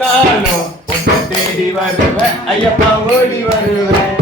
நானும் உன்னை தேடி வருவேன். ஐயப்பா ஓடி வருவேன்.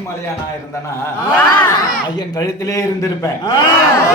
மணிமலையா நான் இருந்தனா ஐயன் கழுத்திலே இருந்திருப்பேன்.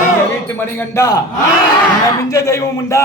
எங்க வீட்டு மணிகண்டா? மிஞ்ச தெய்வம் உண்டா?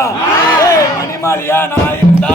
மணிமாலையா நான் இருந்தா?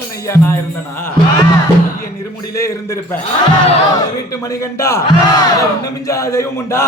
பசு நெய்யா நான் இருந்தனா? ஐயன் இருமுடியிலே இருந்திருப்பேன் வீட்டு மணிகண்டா? அட உன்னை மிஞ்ச தெய்வம் உண்டா?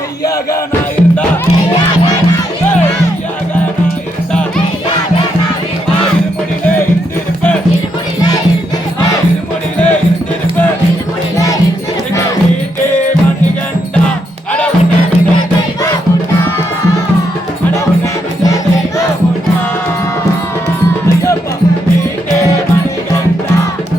நெய்யாக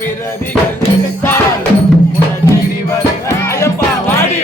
பிறவிகள் ஐயப்பா வாடி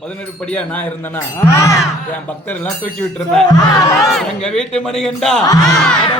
பதினெட்டு படியா நான் இருந்தேனா? என் பக்தர் எல்லாம் தூக்கி விட்டுருப்பேன். எங்க வீட்டு மணிகண்டா?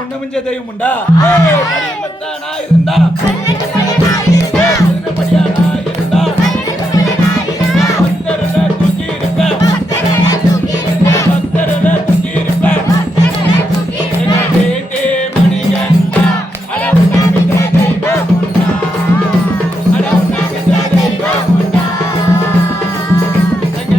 உன்னை மிஞ்ச தெய்வம் உண்டா? நான் இருந்தா?